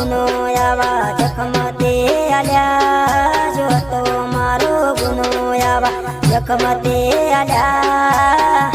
ગુનો આવા જખમતે આલ્યા. જોતો મારો ગુનો આવા જખમતે આલ્યા.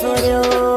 for you.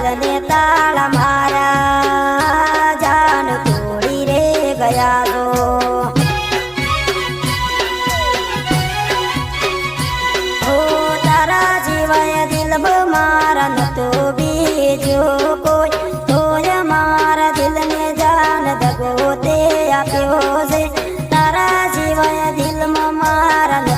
દિલને મારા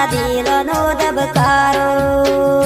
મારા દિલનો ધબકારો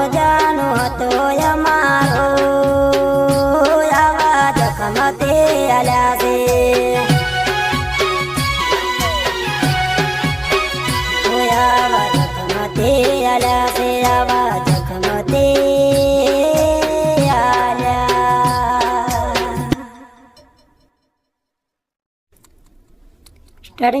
Ready?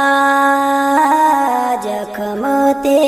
હોયાવા જખમતે